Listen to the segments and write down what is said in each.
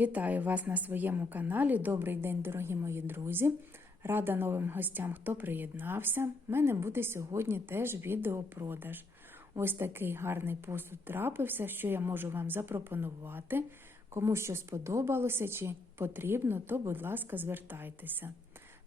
Вітаю вас на своєму каналі. Добрий день, дорогі мої друзі. Рада новим гостям, хто приєднався. У мене буде сьогодні теж відеопродаж. Ось такий гарний посуд трапився, що я можу вам запропонувати. Кому що сподобалося чи потрібно, то, будь ласка, звертайтеся.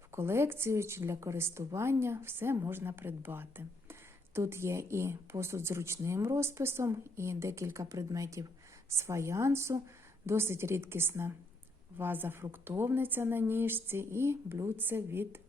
В колекцію чи для користування все можна придбати. Тут є і посуд з ручним розписом, і декілька предметів з фаянсу, досить рідкісна ваза фруктовниця на ніжці і блюдце від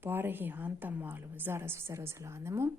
пари гіганта Мальви. Зараз все розглянемо.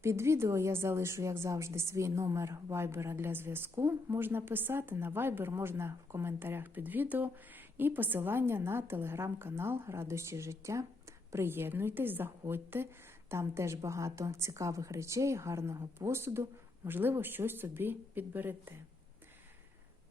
Під відео я залишу, як завжди, свій номер вайбера для зв'язку. Можна писати на вайбер, можна в коментарях під відео і посилання на телеграм-канал Радощі життя. Приєднуйтесь, заходьте. Там теж багато цікавих речей, гарного посуду, можливо, щось собі підберете.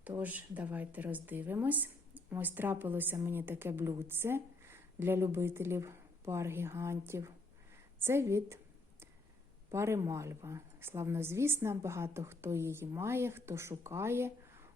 Тож, давайте роздивимось. Ось трапилося мені таке блюдце для любителів пар гігантів. Це від пари Мальва. Славнозвісна, багато хто її має, хто шукає.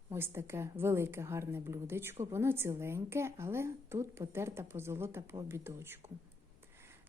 Ось таке велике гарне блюдечко. Воно ціленьке, але тут потерта позолота по обідочку.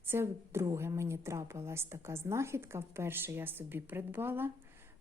Це вдруге мені трапилась така знахідка. Вперше я собі придбала,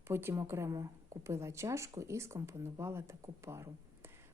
потім окремо купила чашку і скомпонувала таку пару.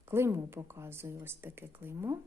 Клеймо показую ось таке клеймо.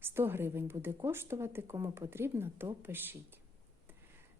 100 гривень буде коштувати, кому потрібно, то пишіть.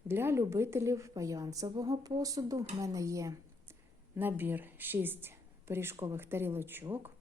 Для любителів паянцевого посуду в мене є набір 6 пиріжкових тарілочок.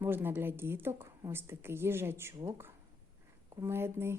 Можна для діток ось такий їжачок кумедний,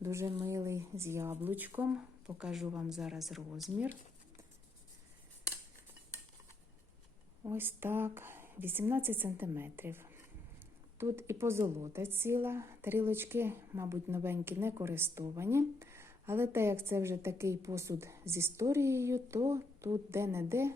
дуже милий, з яблучком. Покажу вам зараз розмір. Ось так, 18 сантиметрів. Тут і позолота ціла, тарілочки, мабуть, новенькі не користовані. Але так як це вже такий посуд з історією, то тут де-не-де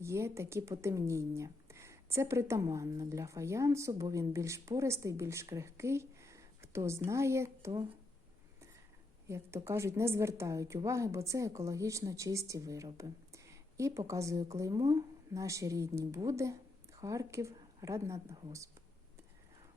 є такі потемніння. Це притаманно для фаянсу, бо він більш пористий, більш крихкий. Хто знає, то, як то кажуть, не звертають уваги, бо це екологічно чисті вироби. І показую клеймо наші рідні буде, Харків, Раднадгосп.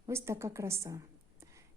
Ось така краса.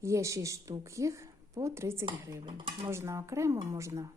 Є 6 штук їх по 30 гривень. Можна окремо, можна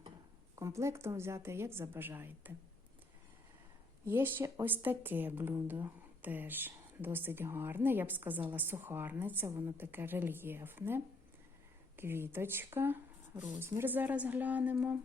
комплектом взяти, як забажаєте. Є ще ось таке блюдо, теж досить гарне, я б сказала, сухарниця, воно таке рельєфне, квіточка, розмір зараз глянемо.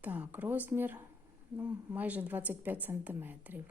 Так, розмір ну, майже 25 сантиметрів.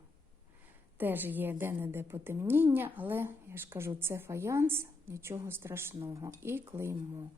Теж є де-не-де потемніння, але я ж кажу, це фаянс, нічого страшного. І клеймо.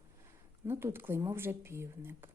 Ну тут клеймо вже півник.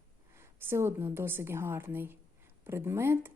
Все одно досить гарний предмет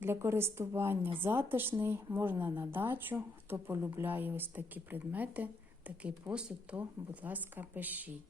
для користування, затишний, можна на дачу. Хто полюбляє ось такі предмети, такий посуд, то, будь ласка, пишіть.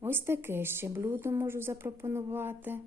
Ось таке ще блюдо можу запропонувати.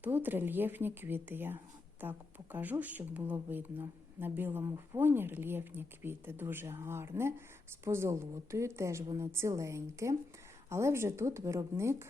Тут рельєфні квіти. Я так покажу, щоб було видно. На білому фоні рельєфні квіти дуже гарне, з позолотою, теж воно ціленьке, але вже тут виробник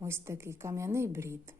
ось такий кам'яний брід.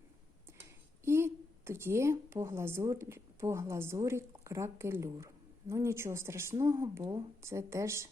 І тут є по глазурі, по глазурі кракелюр. Ну, нічого страшного, бо це теж,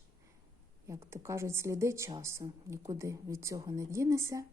як то кажуть, сліди часу. Нікуди від цього не дінеся,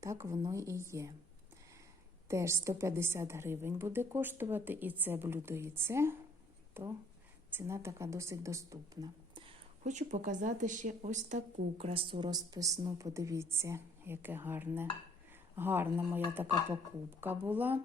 так воно і є. Теж 150 гривень буде коштувати і це блюдо, і це, то ціна така досить доступна. Хочу показати ще ось таку красу розписну. Подивіться, яке гарне. Гарна моя така покупка була.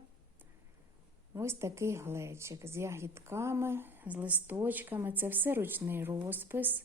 Ось такий глечик з ягідками, з листочками. Це все ручний розпис.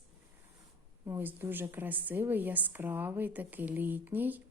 Ось дуже красивий, яскравий, такий літній.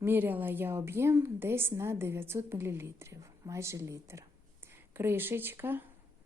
Міряла я об'єм десь на 900 мл, майже літр. Кришечка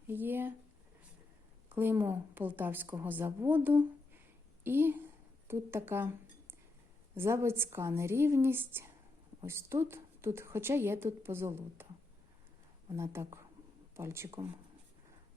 є, клеймо полтавського заводу, і тут така заводська нерівність. Ось тут, тут, хоча є тут позолота. Вона так пальчиком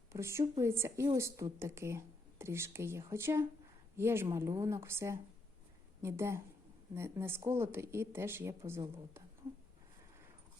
прощупується. І ось тут таки трішки є. Хоча є ж малюнок, все ніде не, сколото і теж є позолота. Ну,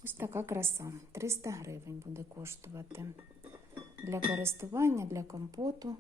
ось така краса. 300 гривень буде коштувати. для користування, для компоту.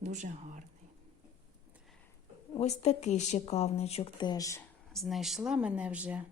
Дуже гарний. Ось такий ще кавничок теж знайшла. Мене вже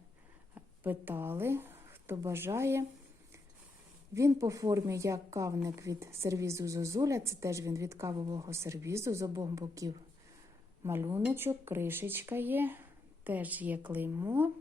питали, хто бажає. Він по формі як кавник від сервізу Зозуля. Це теж він від кавового сервізу з обох боків малюночок, кришечка є. Теж є клеймо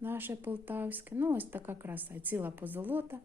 наше полтавське. Ну, ось така краса. Ціла позолота,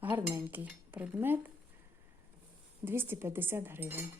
гарненький предмет. 250 гривень.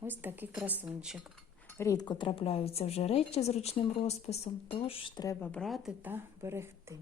Ось такий красунчик. Рідко трапляються вже речі з ручним розписом, тож треба брати та берегти.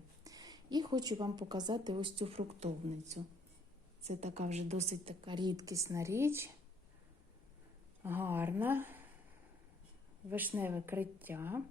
І хочу вам показати ось цю фруктовницю. Це така вже досить така рідкісна річ. Гарна. Вишневе криття.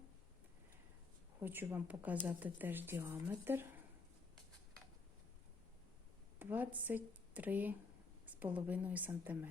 Хочу вам показати теж діаметр. 23,5 см.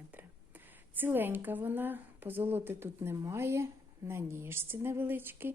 Ціленька вона, позолоти тут немає, на ніжці невеличкий.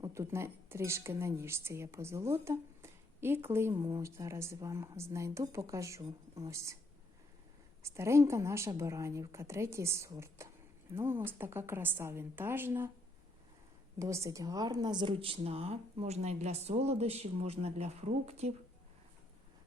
Отут на, трішки на ніжці є позолота. І клеймо. Зараз вам знайду, покажу. Ось. Старенька наша баранівка, третій сорт. Ну, ось така краса вінтажна, досить гарна, зручна. Можна і для солодощів, можна для фруктів.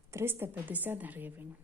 350 гривень.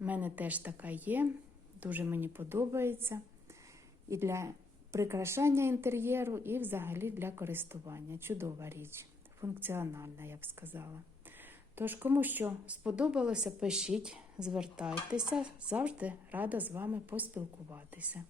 У мене теж така є, дуже мені подобається. І для прикрашання інтер'єру, і взагалі для користування. Чудова річ, функціональна, я б сказала. Тож, кому що сподобалося, пишіть, звертайтеся, завжди рада з вами поспілкуватися.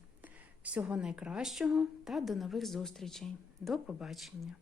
Всього найкращого та до нових зустрічей. До побачення!